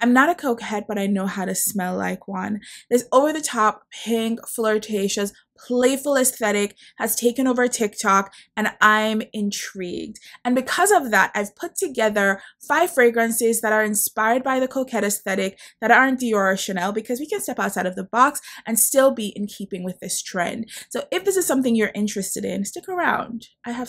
I'm not a coquette, but I know how to smell like one. This over the top, pink, flirtatious, playful aesthetic has taken over TikTok and I'm intrigued. And because of that, I've put together five fragrances that are inspired by the coquette aesthetic that aren't Dior or Chanel because we can step outside of the box and still be in keeping with this trend. So if this is something you're interested in, stick around. I have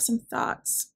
some thoughts.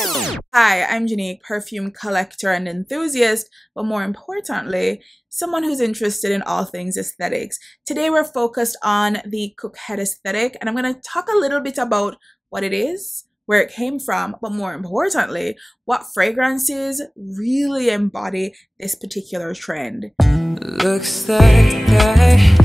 Hi, I'm Jeanique, perfume collector and enthusiast, but more importantly, someone who's interested in all things aesthetics. Today we're focused on the coquette aesthetic, and I'm going to talk a little bit about what it is, where it came from, but more importantly, what fragrances really embody this particular trend. Looks like I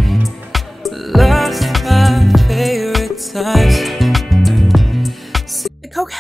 lost my favorite times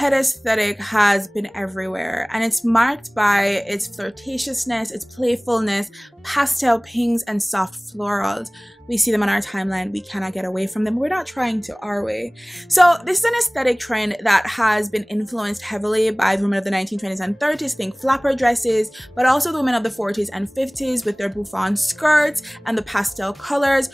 coquette aesthetic has been everywhere. And it's marked by its flirtatiousness, its playfulness, pastel pinks, and soft florals. We see them on our timeline. We cannot get away from them. We're not trying to, are we? So this is an aesthetic trend that has been influenced heavily by the women of the 1920s and 30s. Think flapper dresses, but also the women of the 40s and 50s with their bouffant skirts and the pastel colors.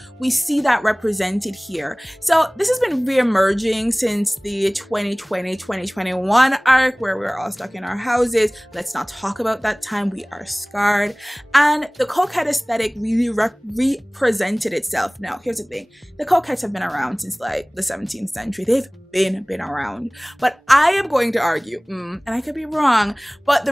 We see that represented here. So this has been re-emerging since the 2020-2021 arc where we're all stuck in our houses. Let's not talk about that time. We are scarred. And the coquette aesthetic really rep represented itself. Now, here's the thing. The coquettes have been around since like the 17th century. They've been been around. But I am going to argue, mm, and I could be wrong, but the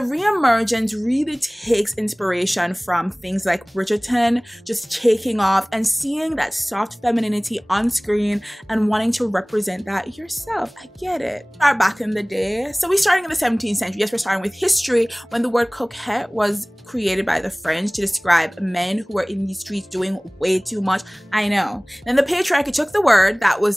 reemergence really takes inspiration from things like Bridgerton just taking off and seeing that soft femininity on screen and wanting to represent that yourself. I get it. Back in the day. So we're starting in the 17th century. Yes, we're starting with history when the word coquette was created by the French to describe men who were in these streets doing way too much. I know. Then the patriarchy took the word that was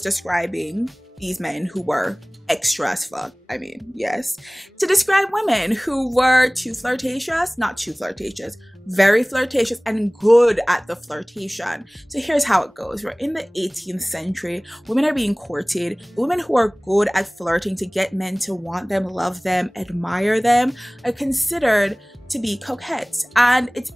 describing these men who were extra as fuck. I mean, yes. To describe women who were too flirtatious, not too flirtatious, very flirtatious and good at the flirtation. So here's how it goes. We're in the 18th century. Women are being courted. Women who are good at flirting to get men to want them, love them, admire them are considered to be coquettes and it's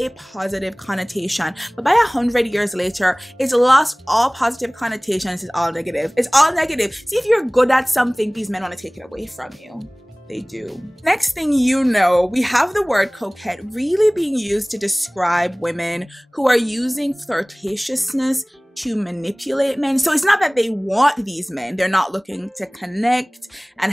a positive connotation. But by a hundred years later, it's lost all positive connotations. It's all negative. It's all negative. See if you're good at something, these men want to take it away from you they do. Next thing you know, we have the word coquette really being used to describe women who are using flirtatiousness to manipulate men. So it's not that they want these men. They're not looking to connect and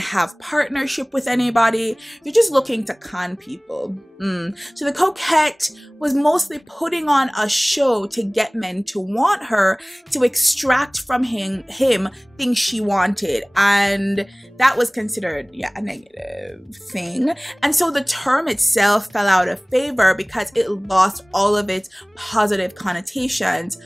have partnership with anybody. They're just looking to con people. Mm. So the coquette was mostly putting on a show to get men to want her, to extract from him, him things she wanted. And that was considered, yeah, a negative thing. And so the term itself fell out of favor because it lost all of its positive connotations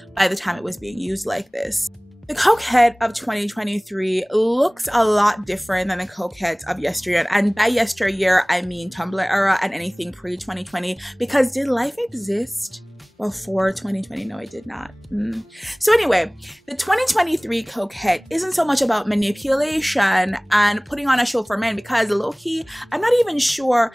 by the time it was being used like this. The coquette of 2023 looks a lot different than the coquette of yesteryear. And by yesteryear, I mean Tumblr era and anything pre 2020. Because did life exist before 2020. No, I did not. Mm. So anyway, the 2023 coquette isn't so much about manipulation and putting on a show for men because low-key, I'm not even sure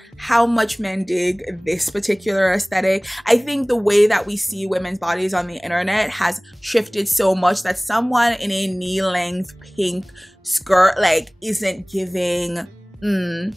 how much men dig this particular aesthetic. I think the way that we see women's bodies on the internet has shifted so much that someone in a knee-length pink skirt like isn't giving mm,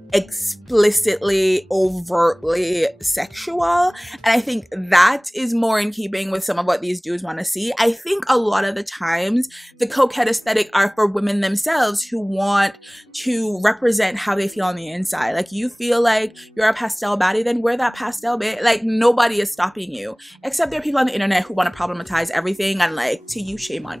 explicitly overtly sexual. And i think that is more in keeping with some of what these dudes want to see. I think a lot of the times the coquette aesthetic are for women themselves who want to represent how they feel on the inside. Like you feel like you're a pastel baddie then wear that pastel bit. Like nobody is stopping you except there are people on the internet who want to problematize everything and like to you shame on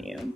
you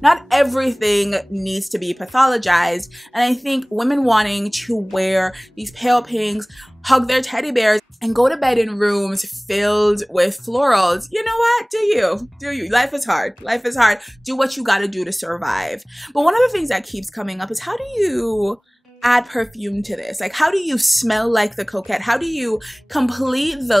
not everything needs to be pathologized. And I think women wanting to wear these pale pinks, hug their teddy bears, and go to bed in rooms filled with florals, you know what? Do you? Do you? Life is hard. Life is hard. Do what you gotta do to survive. But one of the things that keeps coming up is how do you add perfume to this? Like, how do you smell like the coquette? How do you complete the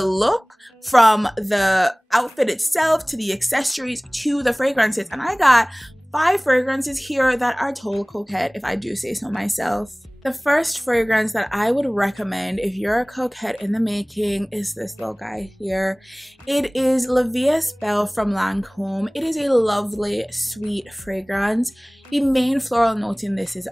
look from the outfit itself to the accessories to the fragrances? And I got five fragrances here that are total coquette, if I do say so myself. The first fragrance that I would recommend if you're a coquette in the making is this little guy here. It is La Belle from Lancome. It is a lovely, sweet fragrance. The main floral note in this is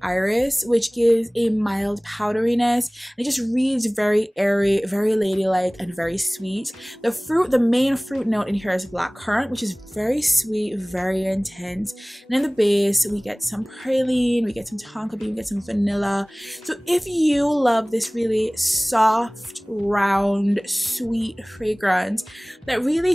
iris, which gives a mild powderiness. It just reads very airy, very ladylike, and very sweet. The fruit, the main fruit note in here is black currant, which is very sweet, very intense. And in the base, we get some praline, we get some tonka bean, we get some vanilla. So if you love this really soft, round, sweet fragrance that really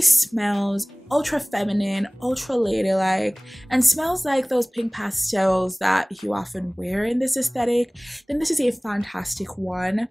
smells ultra feminine, ultra ladylike, and smells like those pink pastels that you often wear in this aesthetic, then this is a fantastic one.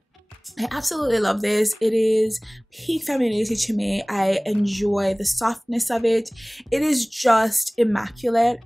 I absolutely love this. It is peak femininity to me. I enjoy the softness of it. It is just immaculate.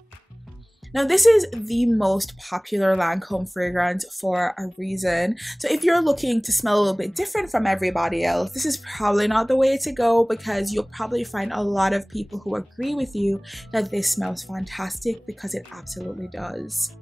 Now, this is the most popular Lancome fragrance for a reason. So if you're looking to smell a little bit different from everybody else, this is probably not the way to go because you'll probably find a lot of people who agree with you that this smells fantastic because it absolutely does.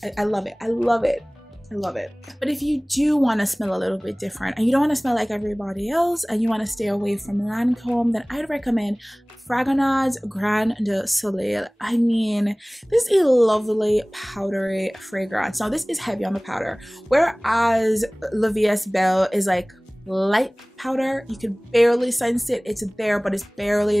I, I love it. I love it. I love it. But if you do want to smell a little bit different and you don't want to smell like everybody else and you want to stay away from Lancome, then I'd recommend Fragonard's Grain de Soleil. I mean, this is a lovely powdery fragrance. Now, this is heavy on the powder, whereas La Vie est Belle is like light powder. You can barely sense it. It's there, but it's barely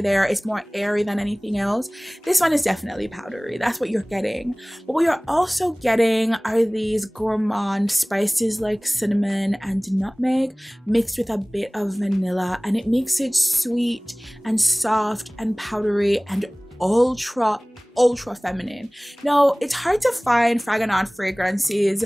there. It's more airy than anything else. This one is definitely powdery. That's what you're getting. But what you're also getting are these gourmand spices like cinnamon and nutmeg mixed with a bit of vanilla and it makes it sweet and soft and powdery and ultra ultra feminine. Now, it's hard to find Fragonard fragrances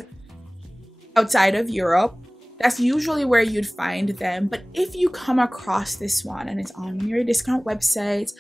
outside of Europe that's usually where you'd find them. But if you come across this one and it's on your discount website,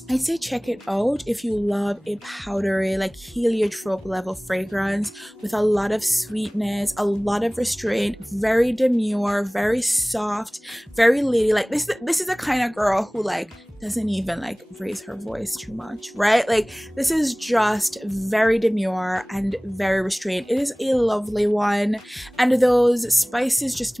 I'd say check it out if you love a powdery, like heliotrope level fragrance with a lot of sweetness, a lot of restraint, very demure, very soft, very lady. Like this, this is the kind of girl who like doesn't even like raise her voice too much, right? Like this is just very demure and very restrained. It is a lovely one. And those spices just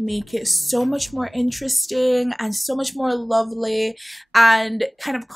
make it so much more interesting and so much more lovely and kind of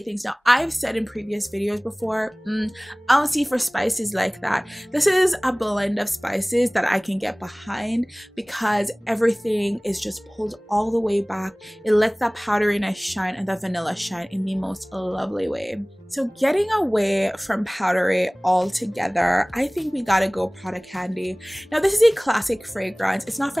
things. Now, I've said in previous videos before, mm, I don't see for spices like that. This is a blend of spices that I can get behind because everything is just pulled all the way back. It lets that powderiness shine and that vanilla shine in the most lovely way. So getting away from powdery altogether, I think we gotta go Prada Candy. Now this is a classic fragrance. It's not for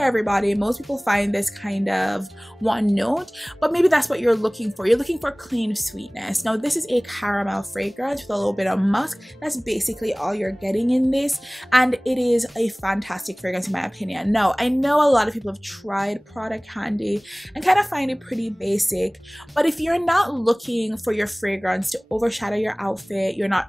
everybody. Most people find this kind of one note, but maybe that's what you're looking for. You're looking for clean sweetness. Now this is a caramel fragrance with a little bit of musk. That's basically all you're getting in this. And it is a fantastic fragrance in my opinion. Now I know a lot of people have tried Prada Candy and kind of find it pretty basic, but if you're not looking for your fragrance to overshadow overshadow your outfit. You're not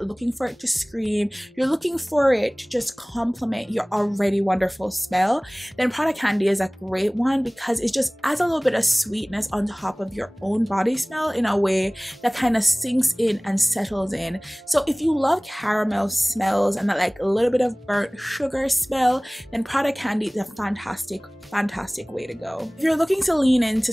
looking for it to scream. You're looking for it to just complement your already wonderful smell. Then Prada Candy is a great one because it just adds a little bit of sweetness on top of your own body smell in a way that kind of sinks in and settles in. So if you love caramel smells and that like a little bit of burnt sugar smell, then Prada Candy is a fantastic fantastic way to go. If you're looking to lean into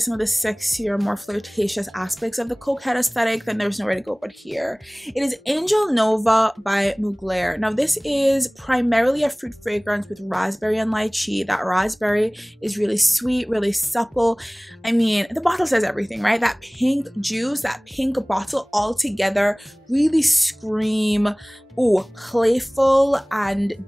some of the sexier, more flirtatious aspects of the coquette aesthetic, then there's nowhere to go but here. It is Angel Nova by Mugler. Now this is primarily a fruit fragrance with raspberry and lychee. That raspberry is really sweet, really supple. I mean, the bottle says everything, right? That pink juice, that pink bottle all together really scream oh, playful and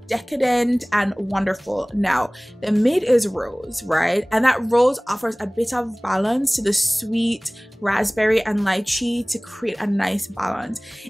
decadent and wonderful. Now, the mid is rose, right? And that rose offers a bit of balance to the sweet raspberry and lychee to create a nice balance.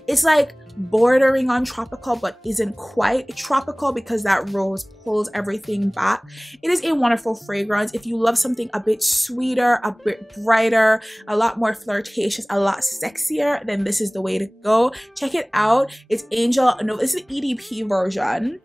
It's like bordering on tropical but isn't quite tropical because that rose pulls everything back. It is a wonderful fragrance. If you love something a bit sweeter, a bit brighter, a lot more flirtatious, a lot sexier, then this is the way to go. Check it out. It's Angel, no, this is the EDP version.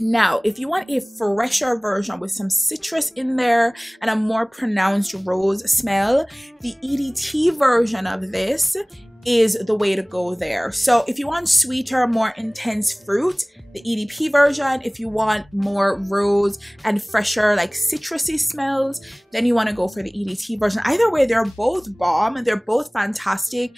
Now, if you want a fresher version with some citrus in there and a more pronounced rose smell, the EDT version of this is the way to go there. So if you want sweeter, more intense fruit, the EDP version. If you want more rose and fresher, like citrusy smells, then you want to go for the EDT version. Either way, they're both bomb and they're both fantastic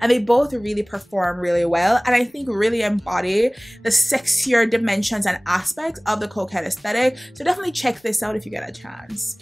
and they both really perform really well. And I think really embody the sexier dimensions and aspects of the coquette aesthetic. So definitely check this out if you get a chance.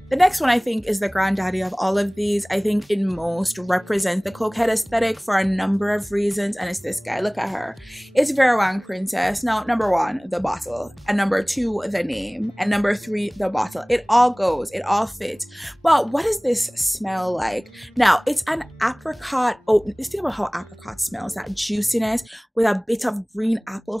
The next one I think is the granddaddy of all of these. I think it most represents the coquette aesthetic for a number of reasons, and it's this guy. Look at her. It's Vera Wang Princess. Now, number one, the bottle, and number two, the name, and number three, the bottle. It all goes, it all fits. But what does this smell like? Now, it's an apricot. Oh, let's think about how apricot smells. That juiciness with a bit of green apple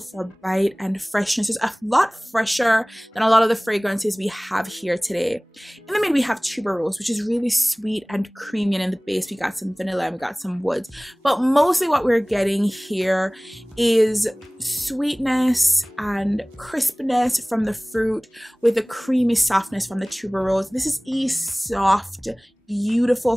for bite and freshness. It's a lot fresher than a lot of the fragrances we have here today. In the We have tuberose, which is really sweet and creamy. And in the base, we got some vanilla and we got some woods. But mostly what we're getting here is sweetness and crispness from the fruit with the creamy softness from the tuberose. This is a soft, beautiful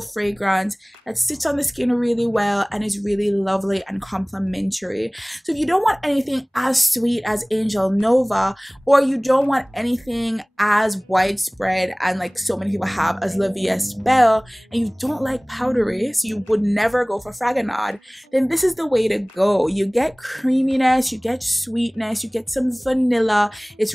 fragrance that sits on the skin really well and is really lovely and complimentary. So if you don't want anything as sweet as Angel Nova or you don't want anything as widespread and like so many people have as La Vie Est Belle and you don't like powdery so you would never go for Fragonard then this is the way to go. You get creaminess, you get sweetness, you get some vanilla. It's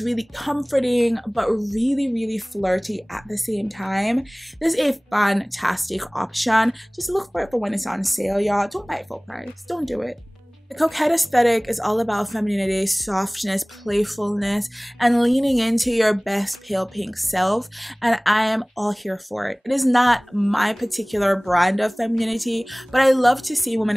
really comforting but really really flirty at the same time. This is a fantastic option. Just look for it for when it's on sale, y'all. Don't buy it full price. Don't do it. The coquette aesthetic is all about femininity, softness, playfulness, and leaning into your best pale pink self. And I am all here for it. It is not my particular brand of femininity, but I love to see women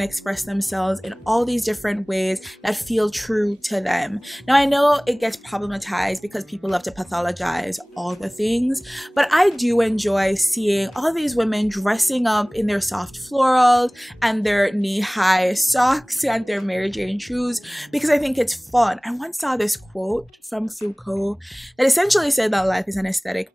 express themselves in all these different ways that feel true to them. Now, I know it gets problematized because people love to pathologize all the things, but I do enjoy seeing all these women dressing up in their soft florals and their knee high socks and their Mary Jane shoes because I think it's fun. I once saw this quote from Foucault that essentially said that life is an aesthetic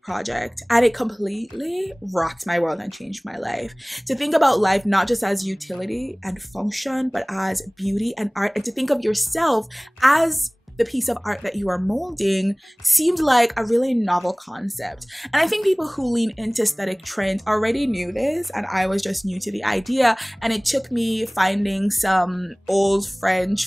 project and it completely rocked my world and changed my life. To think about life not just as utility and function, but as beauty and art, and to think of yourself as the piece of art that you are molding seemed like a really novel concept. And I think people who lean into aesthetic trends already knew this, and I was just new to the idea. And it took me finding some old French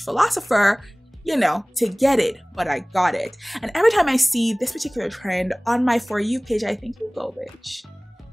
philosopher you know, to get it, but I got it. And every time I see this particular trend on my For You page, I think, you go, bitch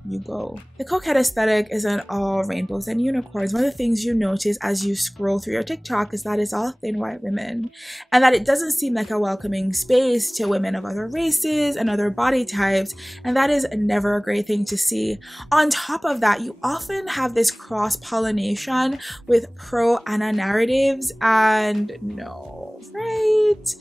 you go. The coquette aesthetic isn't all rainbows and unicorns. One of the things you notice as you scroll through your TikTok is that it's all thin white women and that it doesn't seem like a welcoming space to women of other races and other body types. And that is never a great thing to see. On top of that, you often have this cross pollination with pro Ana narratives and no, right?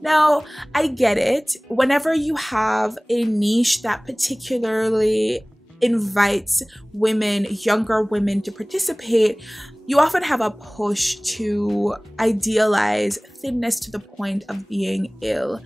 Now, I get it. Whenever you have a niche that particularly invites women, younger women to participate, you often have a push to idealize thinness to the point of being ill.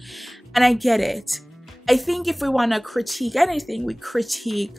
And I get it. I think if we want to critique anything, we critique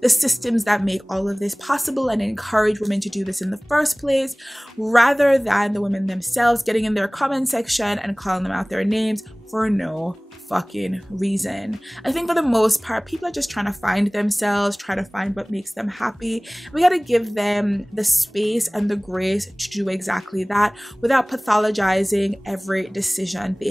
the systems that make all of this possible and encourage women to do this in the first place, rather than the women themselves getting in their comment section and calling them out their names for no fucking reason. I think for the most part, people are just trying to find themselves, try to find what makes them happy. We got to give them the space and the grace to do exactly that without pathologizing every decision they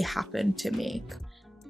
happen to make.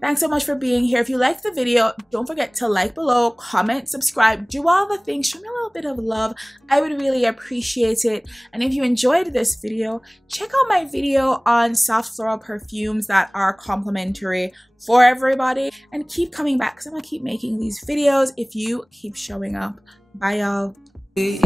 Thanks so much for being here. If you liked the video, don't forget to like below, comment, subscribe, do all the things. Show me a little bit of love. I would really appreciate it. And if you enjoyed this video, check out my video on soft floral perfumes that are complimentary for everybody. And keep coming back because I'm going to keep making these videos if you keep showing up. Bye, y'all. You've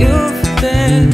been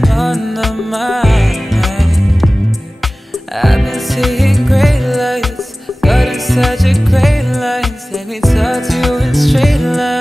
mind. I've been seeing great light such a great line. Let me, touch you in straight lines.